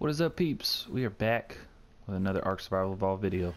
What is up peeps? We are back with another Ark Survival Evolved video.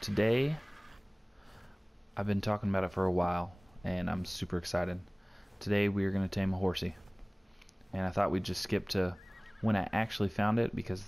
Today, I've been talking about it for a while and I'm super excited. Today we are going to tame a horsey. And I thought we'd just skip to when I actually found it because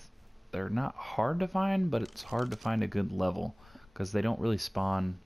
they're not hard to find, but it's hard to find a good level because they don't really spawn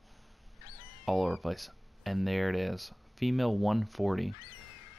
all over the place. And there it is. Female 140.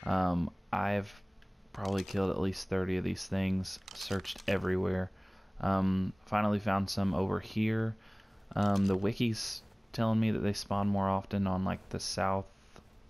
Um, I've probably killed at least 30 of these things, searched everywhere. Um, finally found some over here. Um, the wiki's telling me that they spawn more often on like the south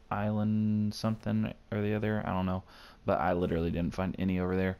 island something or the other. I don't know. But I literally didn't find any over there.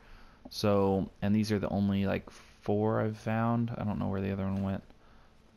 So, and these are the only like four I've found. I don't know where the other one went.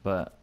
But,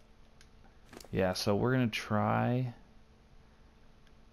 yeah, so we're going to try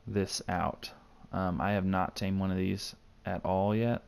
this out. Um, I have not tamed one of these at all yet.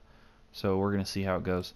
So we're going to see how it goes.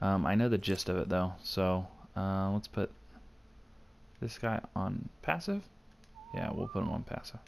Um, I know the gist of it though. So uh, let's put this guy on passive. Yeah, we'll put him on passive.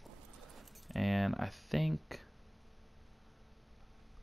And I think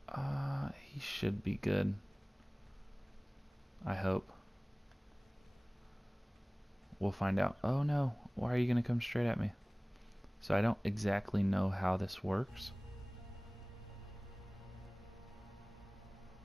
uh, he should be good. I hope. We'll find out. Oh no, why are you going to come straight at me? So I don't exactly know how this works.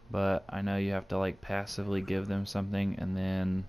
But I know you have to like passively give them something and then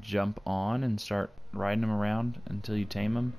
jump on and start riding them around until you tame them.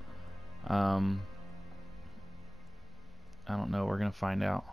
Um, I don't know. We're gonna find out.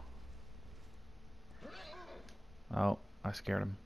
Oh, I scared him.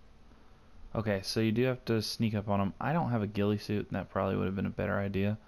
Okay, so you do have to sneak up on him. I don't have a ghillie suit, and that probably would have been a better idea.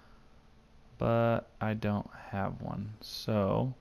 But I don't have one, so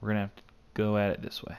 we're gonna have to go at it this way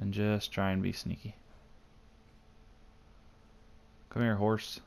and just try and be sneaky. Come here, horse.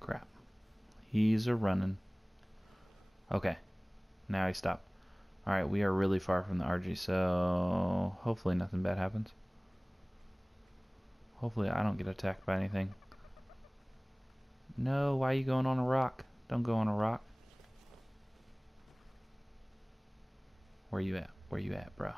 Crap. He's a running. Okay. Now he stopped. Alright, we are really far from the RG, so hopefully nothing bad happens. Hopefully I don't get attacked by anything. No, why are you going on a rock? Don't go on a rock. Where you at? Where you at, bro?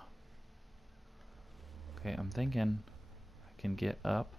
Okay, I'm thinking I can get up.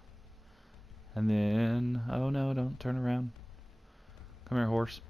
And then, oh no, don't turn around. Come here, horse.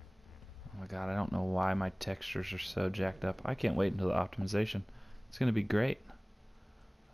Oh my god, I don't know why my textures are so jacked up. I can't wait until the optimization. It's going to be great.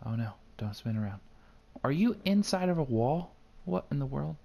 Oh no, don't spin around. Are you inside of a wall? What in the world?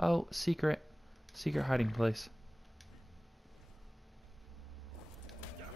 Oh, secret. Secret hiding place.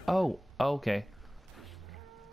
Oh, okay.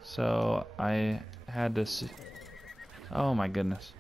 So I had to see. Oh my goodness.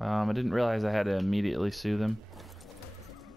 Um, I didn't realize I had to immediately sue them.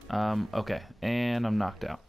Um, okay, and I'm knocked out.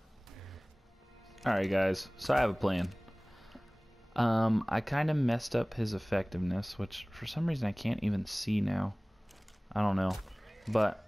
Alright guys, so I have a plan. Um, I kind of messed up his effectiveness, which for some reason I can't even see now. I don't know. But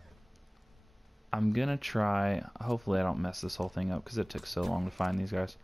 I'm going to try, hopefully I don't mess this whole thing up because it took so long to find these guys.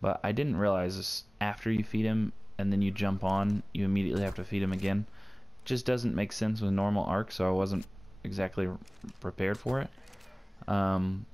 But I didn't realize this after you feed him and then you jump on, you immediately have to feed him again. just doesn't make sense with normal Ark, so I wasn't exactly prepared for it. Um,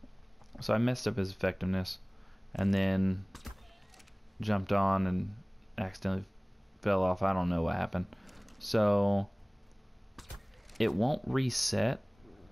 so I messed up his effectiveness and then jumped on and accidentally fell off. I don't know what happened. So it won't reset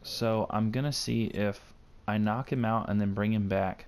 so I'm gonna see if I knock him out and then bring him back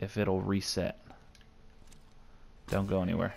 if it'll reset. Don't go anywhere.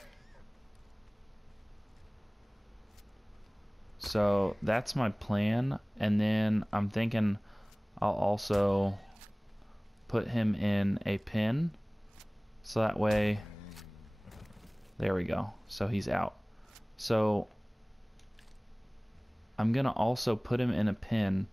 So that's my plan and then I'm thinking I'll also put him in a pin so that way there we go. So he's out. So I'm going to also put him in a pin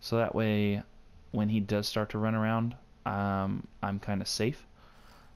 so that way when he does start to run around, um, I'm kind of safe.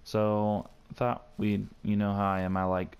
So thought we'd, you know how I am, I like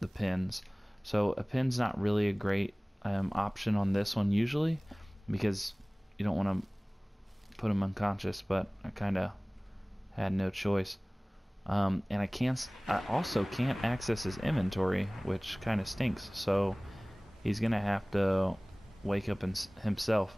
the pins. So a pin's not really a great um, option on this one usually because you don't want to put him unconscious, but I kind of had no choice. Um, and I can't, I also can't access his inventory, which kind of stinks. So he's gonna have to wake up himself.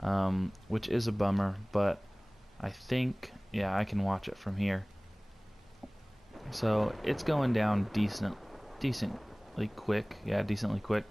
um, which is a bummer, but I think, yeah, I can watch it from here. So it's going down decent, decently quick. Yeah, decently quick.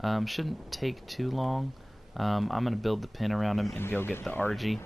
Um, shouldn't take too long. Um, I'm gonna build the pin around him and go get the RG,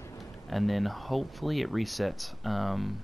and then hopefully it resets. Um,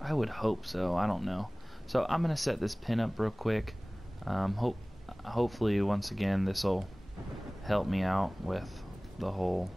I would hope so. I don't know. So I'm gonna set this pin up real quick. Um, hope, hopefully, once again, this will help me out with the whole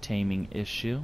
taming issue.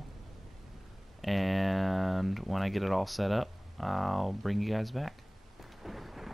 And when I get it all set up, I'll bring you guys back.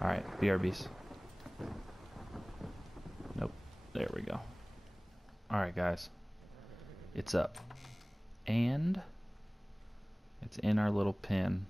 Alright, BRBs. Nope. There we go. Alright, guys. It's up. And it's in our little pin.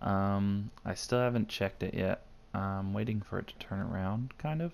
Um, I still haven't checked it yet. I'm waiting for it to turn around, kind of.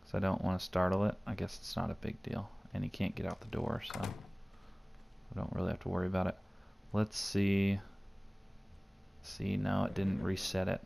Because I don't want to startle it. I guess it's not a big deal. And he can't get out the door, so I don't really have to worry about it. Let's see. See, no, it didn't reset it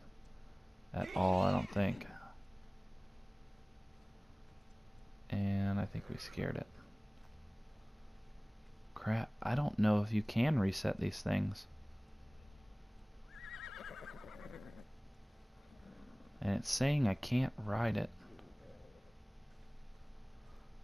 at all, I don't think. And I think we scared it. Crap, I don't know if you can reset these things. And it's saying I can't ride it.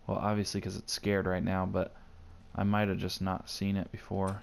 Well, obviously because it's scared right now, but I might have just not seen it before.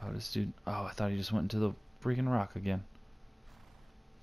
Oh, this dude... Oh, I thought he just went into the freaking rock again.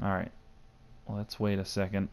Alright. Well, let's wait a second.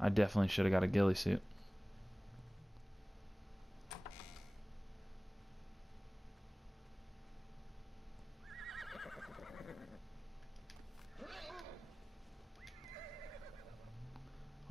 I definitely should have got a ghillie suit.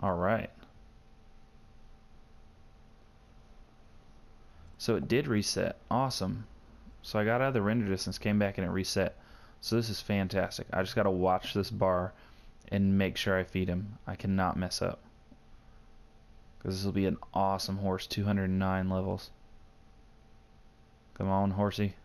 Alright. So it did reset. Awesome. So I got out of the render distance, came back, and it reset. So this is fantastic. I just got to watch this bar and make sure I feed him. I cannot mess up. Because this will be an awesome horse. 209 levels. Come on, horsey.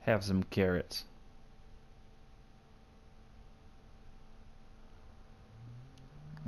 Have some carrots.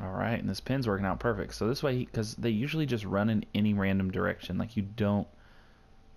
Alright, and this pin's working out perfect. So this way, because they usually just run in any random direction. Like you don't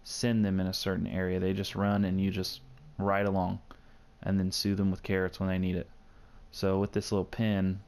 send them in a certain area. They just run and you just ride along. And then soothe them with carrots when they need it. So with this little pin,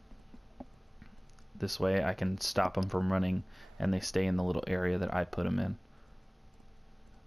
this way I can stop them from running and they stay in the little area that I put them in.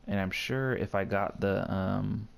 And I'm sure if I got the, um,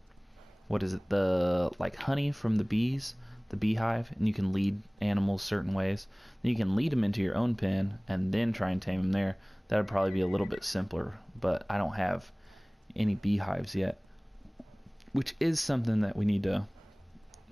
what is it, the like honey from the bees, the beehive and you can lead animals certain ways. Then you can lead them into your own pen and then try and tame them there. That would probably be a little bit simpler, but I don't have any beehives yet, which is something that we need to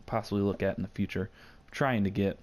possibly look at in the future. I'm trying to get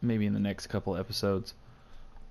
maybe in the next couple episodes.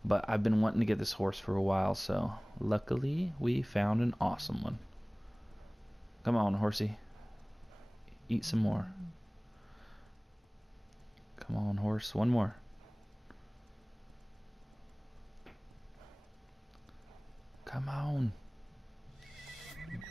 But I've been wanting to get this horse for a while, so luckily we found an awesome one. Come on, horsey. Eat some more. Come on, horse. One more. Come on.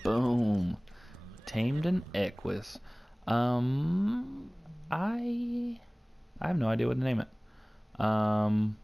Boom. Tamed an Equus. Um, I I have no idea what to name it. Um,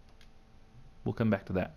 we'll come back to that.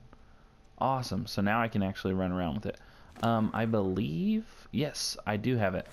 Awesome. So now I can actually run around with it. Um, I believe, yes, I do have it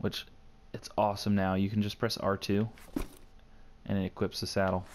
which it's awesome now. You can just press R2 and it equips the saddle.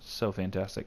So fantastic.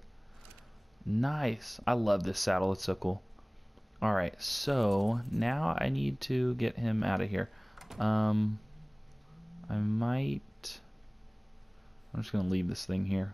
Nice. I love this saddle. It's so cool. Alright, so now I need to get him out of here. Um, I might... I'm just going to leave this thing here.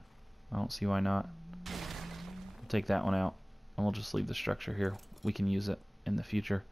I don't see why not. We'll take that one out. And we'll just leave the structure here. We can use it in the future.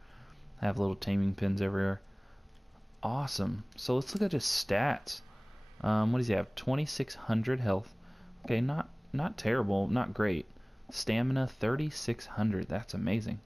have little taming pins everywhere awesome. So let's look at his stats. Um, what does he have? 2,600 health. Okay, not not terrible, not great. Stamina 3,600. That's amazing.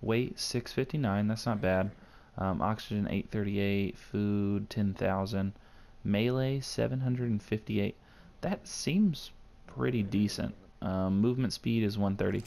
Weight 659. That's not bad. Um, oxygen 838. Food 10,000. Melee 758. That seems pretty decent. Um, movement speed is 130.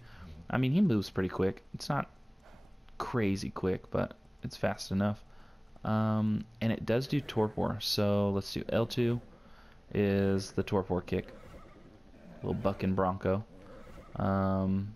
I mean, he moves pretty quick. It's not crazy quick, but it's fast enough. Um, and it does do torpor. So let's do L2. is the Torpor kick. Little bucking bronco. Um,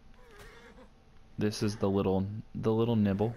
this is the little the little nibble.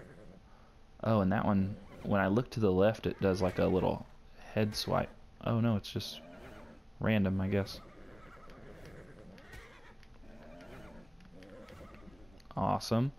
Oh, and that one, when I look to the left, it does like a little head swipe. Oh no, it's just random, I guess. Awesome.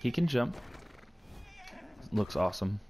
He can jump. Looks awesome.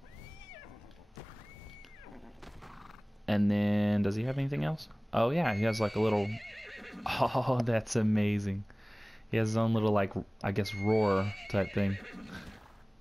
And then, does he have anything else? Oh yeah, he has like a little... Oh, that's amazing. He has his own little like, I guess, roar type thing.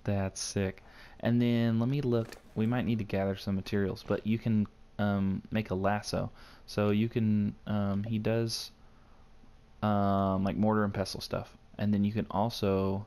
That's sick. And then, let me look. We might need to gather some materials, but you can um, make a lasso. So you can, um, he does um, like mortar and pestle stuff. And then you can also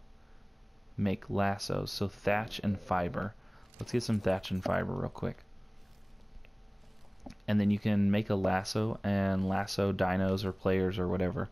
make lassos. So thatch and fiber. Let's get some thatch and fiber real quick. And then you can make a lasso and lasso dinos or players or whatever.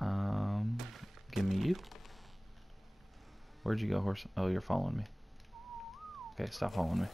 Um, give me you. Where'd you go, horse? Oh, you're following me. Okay, stop following me.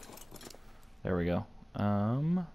There we go. Um,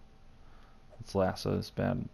let's lasso this bad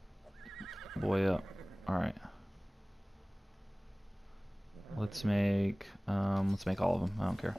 boy up. Alright. Let's make, um, let's make all of them. I don't care.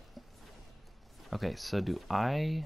Okay, so do I...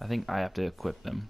I think I have to equip them.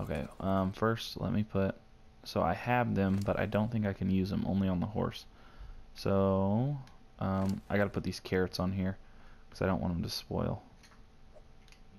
Okay, um, first let me put... So I have them, but I don't think I can use them, only on the horse. So, um, I gotta put these carrots on here, because I don't want them to spoil.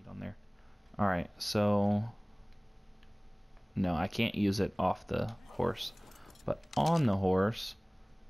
On there. Alright, so... No, I can't use it off the horse. But on the horse,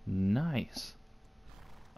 nice.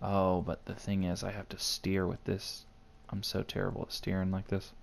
Oh, but the thing is, I have to steer with this. I'm so terrible at steering like this.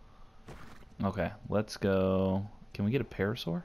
Okay, let's go. Can we get a parasaur?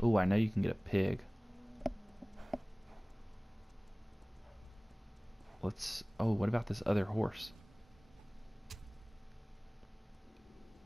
Oh, I know you can get a pig. Let's... Oh, what about this other horse?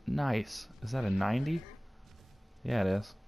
Nice. Is that a 90? Yeah, it is.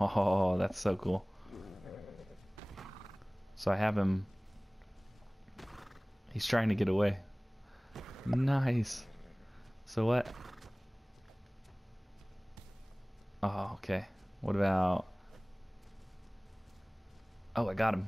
Oh, that's so cool. So I have him. He's trying to get away. Nice. So what? Oh, okay. What about... Oh, I got him.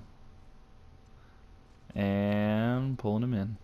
And pulling him in.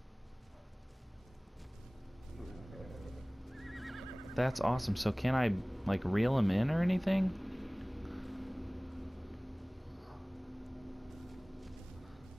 That's awesome. So can I, like, reel him in or anything?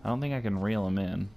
I don't think I can reel him in.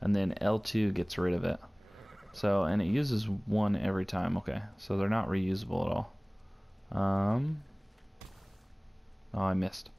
And then L2 gets rid of it. So, and it uses one every time. Okay, so they're not reusable at all. Um, oh, I missed.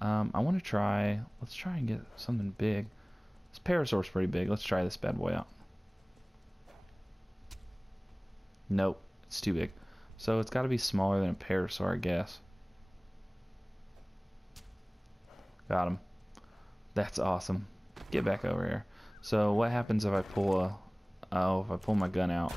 Um, I want to try, let's try and get something big. This Parasaur's pretty big. Let's try this bad boy out. Nope, it's too big. So it's got to be smaller than a Parasaur, I guess. Got him. That's awesome. Get back over here. So what happens if I pull a... Oh, if I pull my gun out,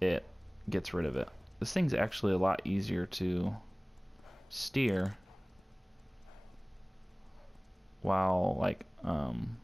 it gets rid of it. This thing's actually a lot easier to steer while like um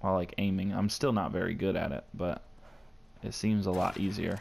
while like aiming. I'm still not very good at it, but it seems a lot easier.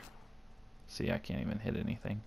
See, I can't even hit anything.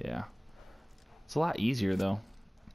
Yeah. It's a lot easier though.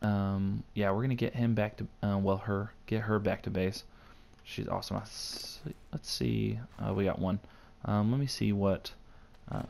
Um, yeah, we're gonna get him back to uh, well, her get her back to base. She's awesome. Let's see. Uh, we got one. Um, let me see what. Uh,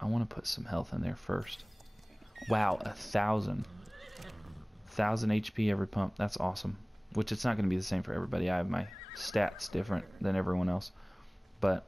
I want to put some health in there first. Wow, a thousand. Thousand HP every pump. That's awesome. Which it's not going to be the same for everybody. I have my stats different than everyone else. But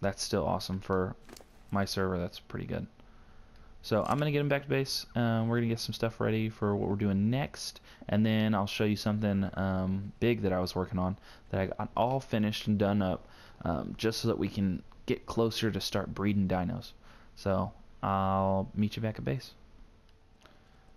that's still awesome for my server. That's pretty good. So I'm going to get him back to base. Um, we're going to get some stuff ready for what we're doing next. And then I'll show you something um, big that I was working on that I got all finished and done up um, just so that we can get closer to start breeding dinos. So I'll meet you back at base.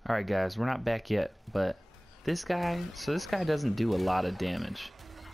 Alright guys, we're not back yet, but this guy, so this guy doesn't do a lot of damage.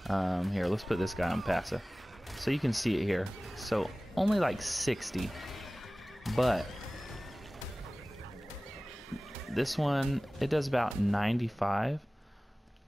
Um, here, let's put this guy on passive. So you can see it here. So only like 60, but this one, it does about 95.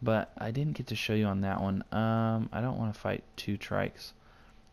But I didn't get to show you on that one. Um, I don't want to fight two trikes.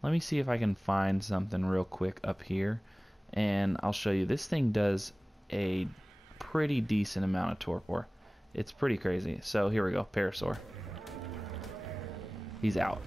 Let me see if I can find something real quick up here. And I'll show you. This thing does a pretty decent amount of torpor. It's pretty crazy. So here we go. Parasaur. He's out.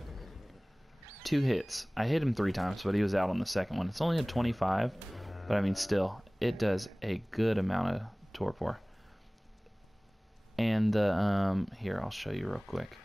Two hits. I hit him three times, but he was out on the second one. It's only a 25, but I mean still, it does a good amount of torpor. And the, um, here, I'll show you real quick.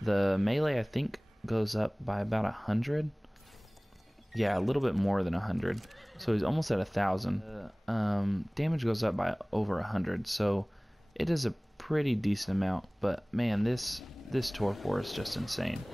The melee, I think, goes up by about a hundred. Yeah, a little bit more than a hundred. So he's almost at a thousand. Uh, um, damage goes up by over a hundred. So it is a pretty decent amount. But man, this this torpor is just insane.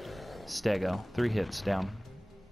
Stego, three hits down.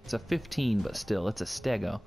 It's a 15, but still, it's a Stego.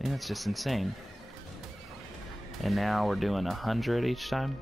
And it's just insane. And now we're doing a hundred each time.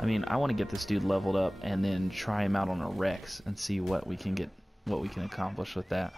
I mean, I want to get this dude leveled up and then try him out on a Rex and see what we can get, what we can accomplish with that.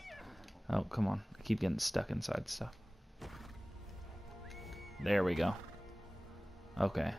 Oh, come on. I keep getting stuck inside stuff. There we go. Okay.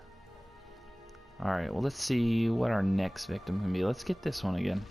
Alright, well let's see what our next victim can be. Let's get this one again.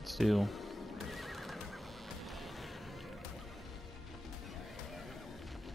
Let's do...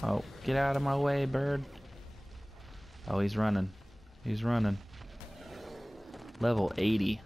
Oh, get out of my way, bird. Oh, he's running. He's running level 80.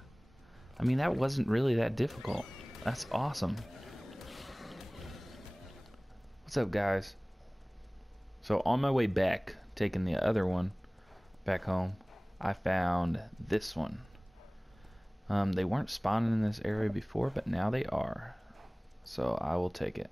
I mean, that wasn't really that difficult. That's awesome. What's up, guys? So on my way back, taking the other one back home, I found this one. Um, they weren't spawning in this area before, but now they are. So I will take it.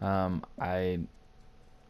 Um, I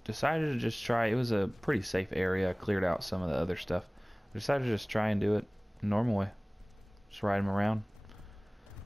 decided to just try. It was a pretty safe area. I cleared out some of the other stuff. I decided to just try and do it normal way. Just ride him around.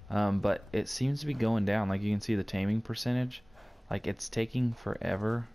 Um, but it seems to be going down. Like you can see the taming percentage. Like it's taking forever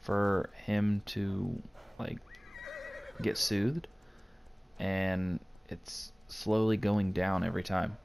for him to like get soothed. And it's slowly going down every time.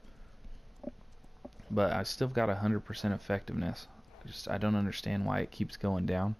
But I still got 100% effectiveness. Just I don't understand why it keeps going down.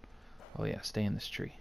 Oh yeah, stay in this tree.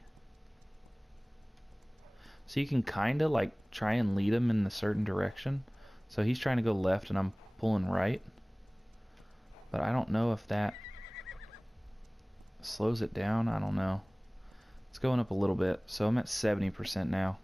So you can kind of like try and lead him in a certain direction. So he's trying to go left and I'm pulling right. But I don't know if that slows it down. I don't know. It's going up a little bit. So I'm at 70% now.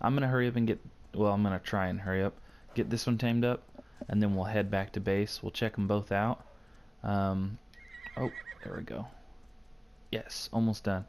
I'm going to hurry up and get, well, I'm going to try and hurry up. Get this one tamed up. And then we'll head back to base. We'll check them both out. Um, oh, there we go. Yes, almost done.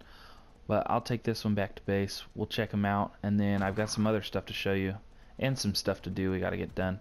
But I'll take this one back to base. We'll check them out. And then I've got some other stuff to show you. And some stuff to do we got to get done.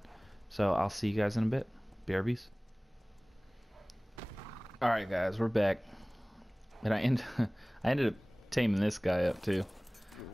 So I'll see you guys in a bit. BRBs. Alright guys, we're back. And I, end, I ended up taming this guy up too.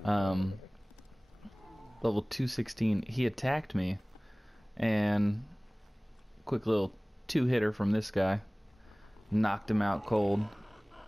Um, level 216. He attacked me. And quick little two-hitter from this guy. Knocked him out cold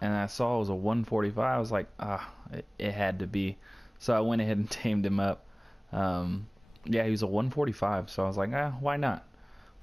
and I saw it was a 145. I was like, ah, it, it had to be. So I went ahead and tamed him up. Um, yeah, he was a 145, so I was like, ah, why not?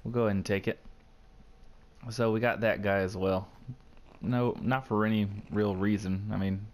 We'll go ahead and take it. So we got that guy as well. No, not for any real reason. I mean,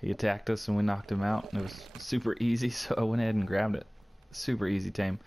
he attacked us and we knocked him out. It was super easy, so I went ahead and grabbed it. Super easy tame.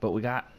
But we got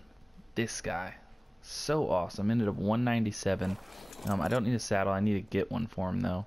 this guy. So awesome. Ended up 197. Um, I don't need a saddle. I need to get one for him though.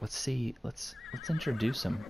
Let's see. Let's let's introduce him.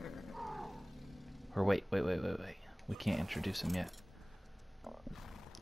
Or wait, wait, wait, wait, wait. We can't introduce him yet.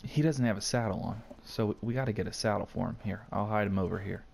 He doesn't have a saddle on, so we got to get a saddle for him. Here, I'll hide him over here.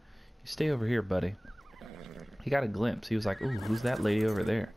You stay over here, buddy. He got a glimpse. He was like, "Ooh, who's that lady over there?"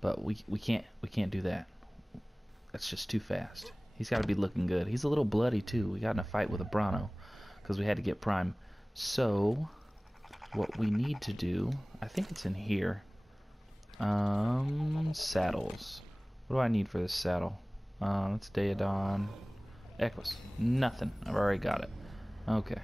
But we we can't we can't do that. That's just too fast. He's got to be looking good. He's a little bloody too. We got in a fight with a Bronto because we had to get Prime. So, what we need to do, I think it's in here. Um, saddles. What do I need for this saddle? Uh, let's Daeodon. Equus. Nothing. I've already got it. Okay.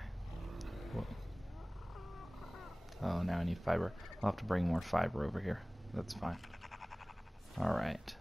Oh, now I need fiber. I'll have to bring more fiber over here. That's fine. Alright.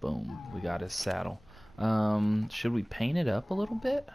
Boom. We got his saddle. Um, should we paint it up a little bit?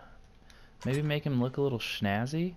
Maybe make him look a little snazzy.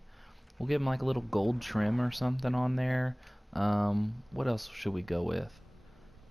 We'll give him like a little gold trim or something on there. Um, what else should we go with?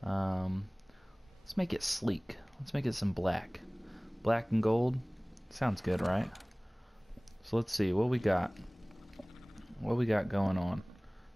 Um, let's make it sleek. Let's make it some black. Black and gold. Sounds good, right? So let's see what we got. What we got going on.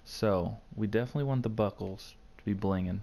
So, we definitely want the buckles to be blinging.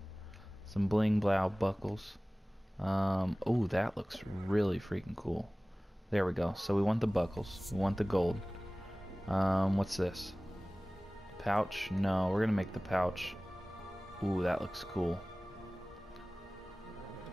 Some bling blow buckles. Um, oh, that looks really freaking cool. There we go. So we want the buckles. We want the gold. Um, what's this? Pouch? No, we're gonna make the pouch. Ooh, that looks cool.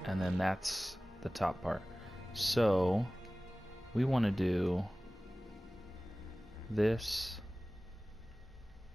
And then that's the top part. So, we want to do this.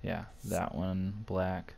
Yeah, that one black.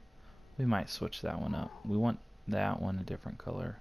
We might switch that one up. We want that one a different color.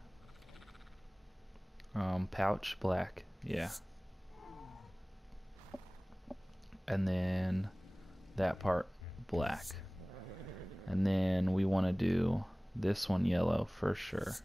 Um, pouch black. Yeah. And then that part black. And then we want to do this one yellow for sure.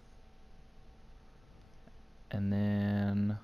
And then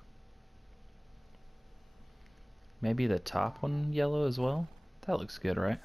maybe the top one yellow as well. That looks good, right?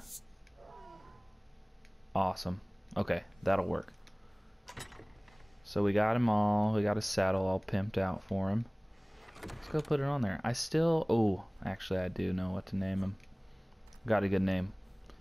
Awesome. Okay, that'll work. So we got him all. We got a saddle all pimped out for him. Let's go put it on there. I still... Oh, actually I do know what to name him. Got a good name.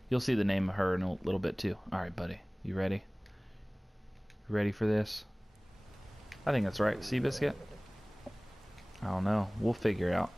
You'll see the name of her in a little bit too. Alright, buddy. You ready? Ready for this? I think that's right. Seabiscuit? I don't know. We'll figure it out.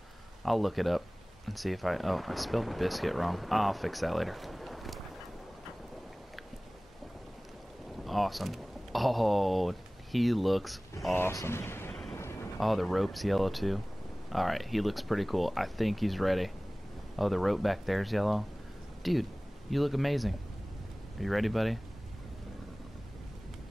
I'll look it up and see if I... Oh, I spelled biscuit wrong. I'll fix that later. Awesome. Oh, he looks awesome. Oh, the rope's yellow too. Alright, he looks pretty cool. I think he's ready. Oh, the rope back there's yellow. Dude, you look amazing. Are you ready, buddy?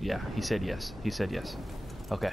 Yeah, he said yes. He said yes. Okay.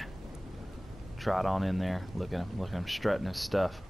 Trot on in there. Look at him. Look at him strutting his stuff.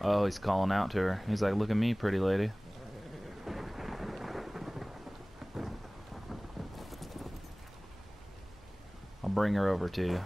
Oh, he's calling out to her. He's like, look at me, pretty lady. Bring her over to you.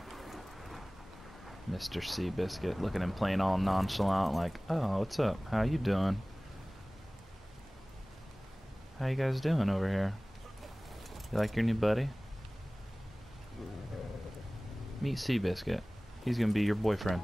Mr. Seabiscuit. Look at him playing all nonchalant like, oh, what's up? How you doing? How you guys doing over here? You like your new buddy? Meet Seabiscuit. He's gonna be your boyfriend.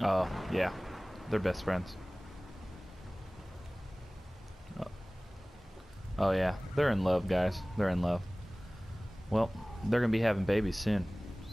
Oh, yeah. They're best friends. Oh. oh yeah, they're in love, guys. They're in love. Well, they're going to be having babies soon.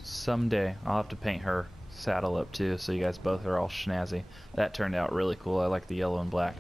Someday, I'll have to paint her saddle up too, so you guys both are all snazzy. That turned out really cool. I like the yellow and black.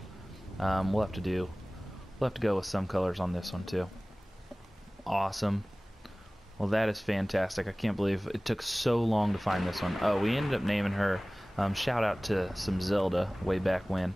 Um, we'll have to do, we'll have to go with some colors on this one too. Awesome. Well, that is fantastic. I can't believe it took so long to find this one. Oh, we ended up naming her, um, shout out to some Zelda way back when,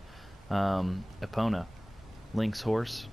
um, Epona, Link's horse.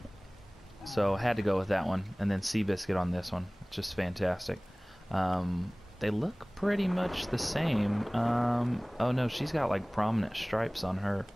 So I had to go with that one, and then Seabiscuit on this one just fantastic. Um, they look pretty much the same. Um, oh no, she's got like prominent stripes on her.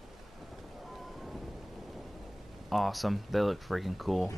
Awesome. They look freaking cool.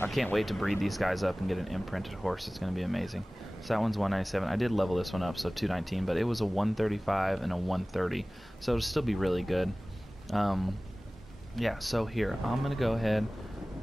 I can't wait to breed these guys up and get an imprinted horse. It's going to be amazing. So that one's 197. I did level this one up, so 219, but it was a 135 and a 130. So it'll still be really good. Um, yeah, so here, I'm going to go ahead.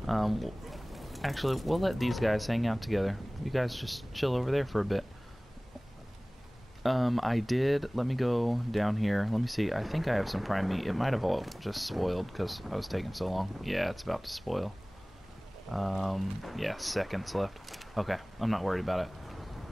Um, Actually, we'll let these guys hang out together. You guys just chill over there for a bit. Um, I did, let me go down here. Let me see, I think I have some prime meat. It might have all just spoiled because I was taking so long. Yeah, it's about to spoil. Um, yeah, seconds left. Okay, I'm not worried about it.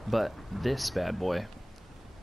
But this bad boy,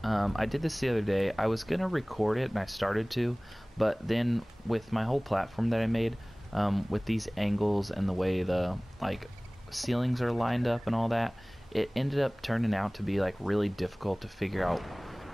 um, I did this the other day. I was going to record it, and I started to, but then with my whole platform that I made, um, with these angles and the way the like ceilings are lined up and all that, it ended up turning out to be like really difficult to figure out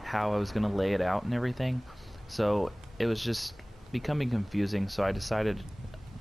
how I was gonna lay it out and everything. So it was just becoming confusing. So I decided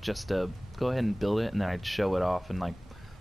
just to go ahead and build it and then I'd show it off and like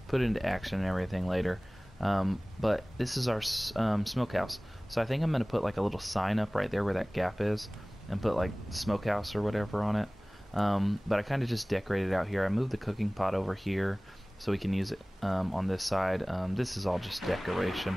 put it into action and everything later. Um, but this is our um, smokehouse. So I think I'm gonna put like a little sign up right there where that gap is and put like smokehouse or whatever on it. Um, but I kind of just decorated out here. I moved the cooking pot over here so we can use it um, on this side. Um, this is all just decoration,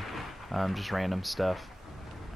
um, just random stuff.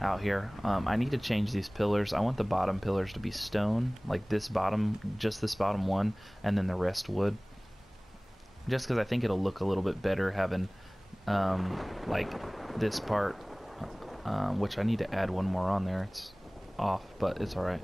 out here. Um, I need to change these pillars. I want the bottom pillars to be stone, like this bottom, just this bottom one, and then the rest wood. Just because I think it'll look a little bit better having, um, like, this part, um, which I need to add one more on there. It's off, but it's alright.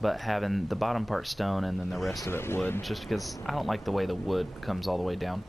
But having the bottom part stone and then the rest of it wood, just because I don't like the way the wood comes all the way down.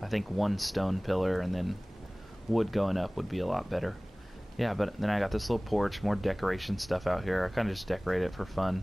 I think one stone pillar and then wood going up would be a lot better. Yeah, but then I got this little porch, more decoration stuff out here. I kind of just decorate it for fun.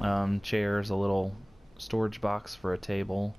Um, chairs, a little storage box for a table,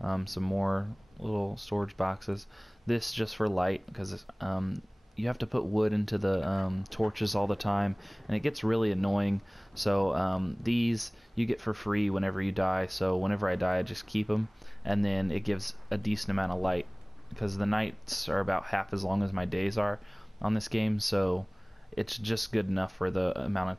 um, some more little storage boxes. This just for light because um, you have to put wood into the um, torches all the time, and it gets really annoying. So um, these you get for free whenever you die. So whenever I die, I just keep them, and then it gives a decent amount of light because the nights are about half as long as my days are on this game, so it's just good enough for the amount of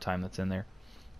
time that's in there.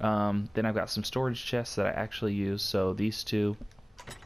Um, then I've got some storage chests that I actually use, so these two,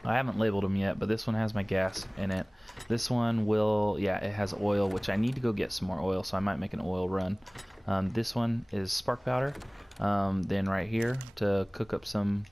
I haven't labeled them yet, but this one has my gas in it. This one will, yeah, it has oil, which I need to go get some more oil, so I might make an oil run. Um, this one is spark powder. Um, then right here to cook up some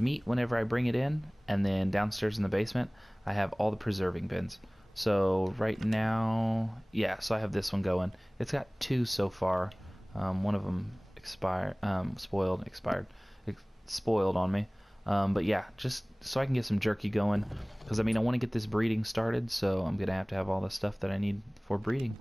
meat whenever I bring it in. And then downstairs in the basement, I have all the preserving bins. So right now, yeah, so I have this one going. It's got two so far. Um, one of them expired, um, spoiled, expired, ex spoiled on me. Um, but yeah, just so I can get some jerky going, because I mean I want to get this breeding started, so I'm gonna have to have all the stuff that I need for breeding.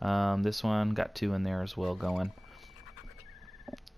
Um, this one got two in there as well going.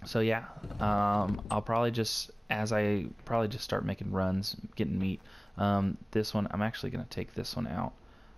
So yeah, um, I'll probably just as I probably just start making runs, getting meat. Um, this one I'm actually gonna take this one out.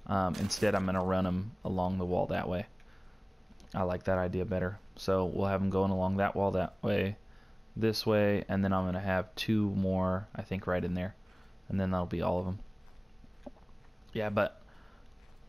Um, instead, I'm going to run them along the wall that way. I like that idea better. So we'll have them going along that wall that way, this way, and then I'm going to have two more, I think, right in there. And then that'll be all of them. Yeah, but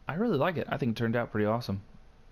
I really like it. I think it turned out pretty awesome.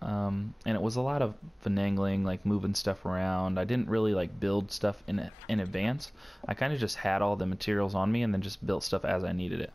Um, and it was a lot of finagling, like moving stuff around. I didn't really like build stuff in in advance. I kind of just had all the materials on me and then just built stuff as I needed it.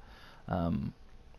Um,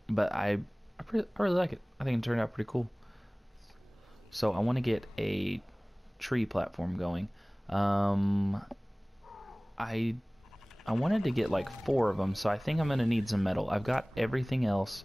but I I, I really like it. I think it turned out pretty cool. So I want to get a tree platform going. Um, I I wanted to get like four of them, so I think I'm gonna need some metal. I've got everything else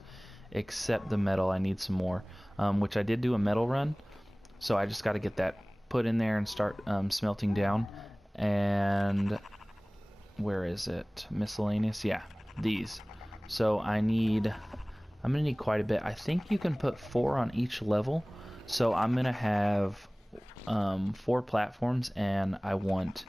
except the metal. I need some more, um, which I did do a metal run, so I just got to get that put in there and start um, smelting down. And where is it? Miscellaneous? Yeah, these. So I need I'm going to need quite a bit. I think you can put four on each level. So I'm going to have um, four platforms and I want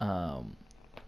um,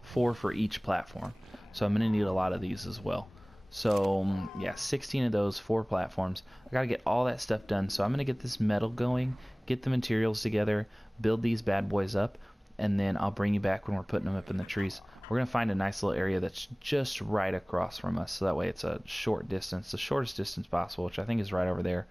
four for each platform. So I'm going to need a lot of these as well. So um, yeah, 16 of those, four platforms. I got to get all that stuff done. So I'm going to get this metal going, get the materials together, build these bad boys up, and then I'll bring you back when we're putting them up in the trees. We're going to find a nice little area that's just right across from us, so that way it's a short distance, the shortest distance possible, which I think is right over there.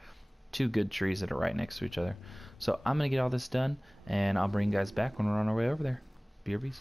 Two good trees that are right next to each other. So I'm going to get all this done, and I'll bring you guys back when we're on our way over there. BRBs.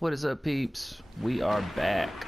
What is up, peeps? We are back,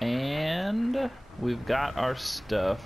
and we've got our stuff.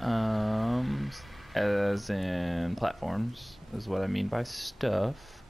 Um, as in platforms is what I mean by stuff.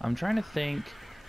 I'm trying to think.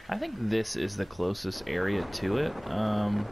I think this is the closest area to it. Um,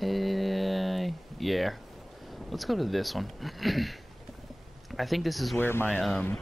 eh, yeah. Let's go to this one. I think this is where my um,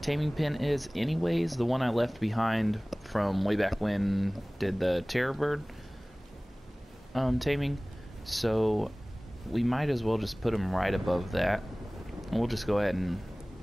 taming pen is anyways. The one I left behind from way back when did the terror bird um, taming. So we might as well just put them right above that. And we'll just go ahead and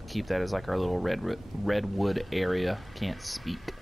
keep that as like our little red redwood area. Can't speak.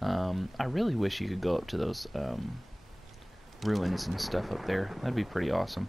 Um, I really wish you could go up to those um, ruins and stuff up there. That'd be pretty awesome.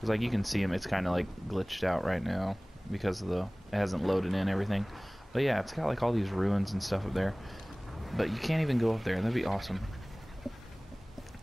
Cause like you can see them, it's kind of like glitched out right now because of the it hasn't loaded in everything. But yeah, it's got like all these ruins and stuff up there. But you can't even go up there. That'd be awesome.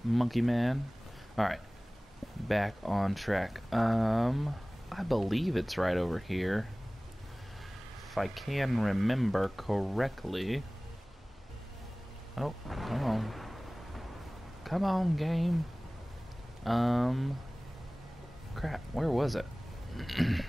Monkey man. All right back on track. Um, I believe it's right over here. If I can remember correctly. Oh, come on. Come on, game. Um, crap, where was it? I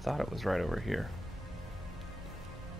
thought it was right over here.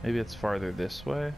Maybe it's farther this way.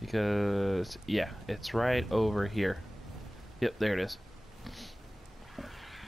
Because, yeah, it's right over here. Yep, there it is.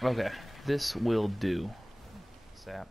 Okay, this will do. Sap.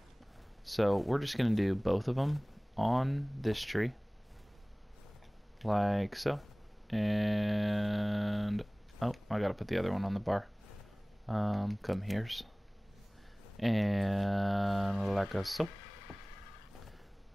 So we're just going to do both of them on this tree. Like so. And, oh, I got to put the other one on the bar. Um, come here's. And like a so.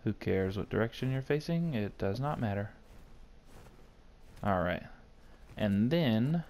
Who cares what direction you're facing? It does not matter. Alright. And then...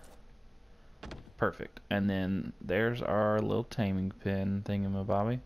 Perfect. And then there's our little taming pin thingamabobby.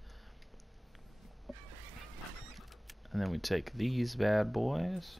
And then we take these bad boys.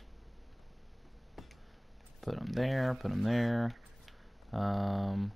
Put them there, put them there. Um,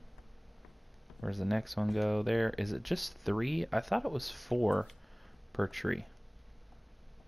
where's the next one go? There. Is it just three? I thought it was four per tree.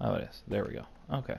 Oh, it is. There we go. Okay.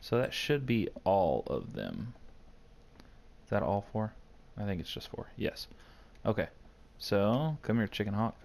So that should be all of them. Is that all four? I think it's just four. Yes. Okay. So, come here, chicken hawk.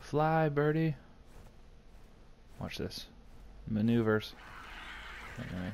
Fly, birdie. Watch this. Maneuvers. Anyway,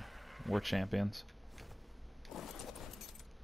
we're champions.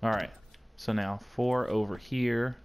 Alright. So now, four over here.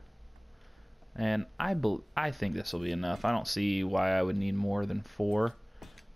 And I, I think this will be enough. I don't see why I would need more than four.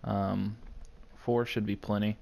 Um, four should be plenty.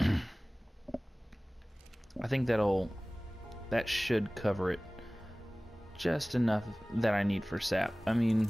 I think that'll that should cover it just enough that I need for sap. I mean,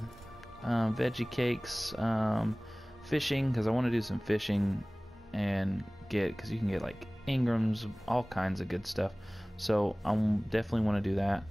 um, veggie cakes, um, fishing because I want to do some fishing and get because you can get like engrams, all kinds of good stuff. So I definitely want to do that.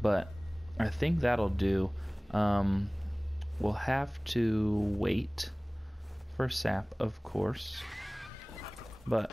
But I think that'll do. Um, we'll have to wait for sap, of course. But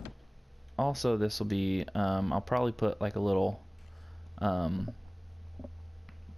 also this will be, um, I'll probably put like a little, um,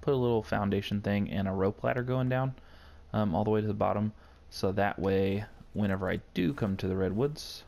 put a little foundation thing and a rope ladder going down um, all the way to the bottom. So that way, whenever I do come to the redwoods,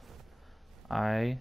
I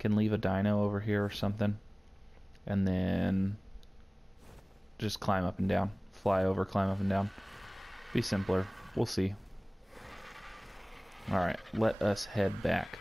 can leave a dino over here or something. And then just climb up and down. Fly over, climb up and down. Be simpler. We'll see. Alright, let us head back.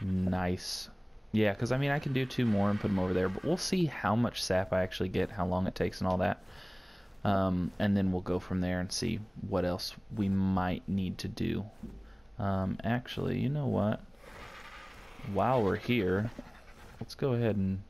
Nice. Yeah, because I mean, I can do two more and put them over there, but we'll see how much sap I actually get, how long it takes, and all that. Um, and then we'll go from there and see what else we might need to do. Um, actually, you know what? While we're here, let's go ahead and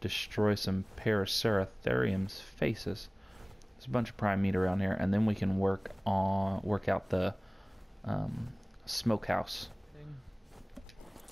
destroy some Paraceratherium's faces. There's a bunch of prime meat around here, and then we can work on work out the um, smokehouse.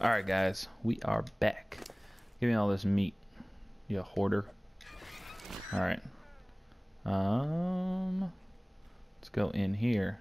Alright guys, we are back. Give me all this meat, you hoarder. Alright. Um, let's go in here.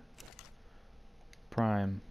Prime.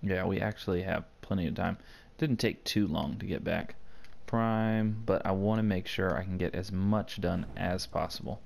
Yeah, we actually have plenty of time. Didn't take too long to get back. Prime, but I want to make sure I can get as much done as possible.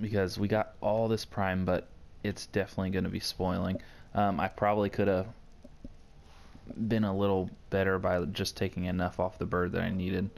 Because we got all this prime, but it's definitely going to be spoiling. Um, I probably could have been a little better by just taking enough off the bird that I needed.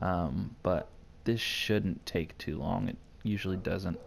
Um, but this shouldn't take too long. It usually doesn't.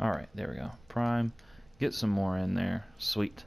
Alright, there we go. Prime. Get some more in there. Sweet.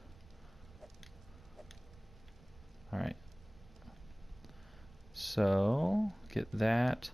Alright. So, get that.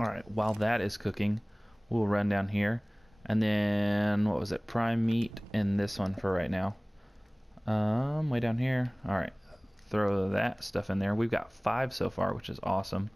Alright, while that is cooking, we'll run down here and then, what was it? Prime meat and this one for right now. Um, way down here. Alright, throw that stuff in there. We've got five so far, which is awesome.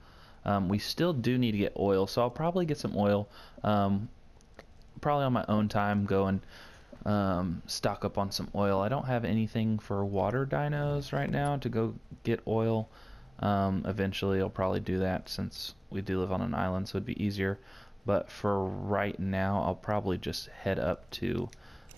Um, we still do need to get oil, so I'll probably get some oil. Um, probably on my own time, go and um, stock up on some oil. I don't have anything for water dinos right now to go get oil. Um, eventually, I'll probably do that since we do live on an island, so it'd be easier. But for right now, I'll probably just head up to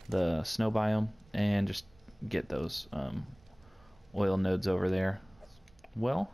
the snow biome and just get those um, oil nodes over there. Well,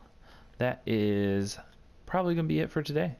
that is probably going to be it for today.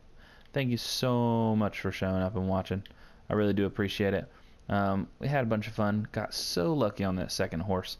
Thank you so much for showing up and watching. I really do appreciate it. Um, we had a bunch of fun. Got so lucky on that second horse.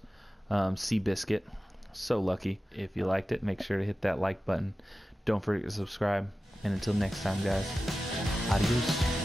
Um, Seabiscuit. So lucky. If you liked it, make sure to hit that like button. Don't forget to subscribe. And until next time, guys. Adios.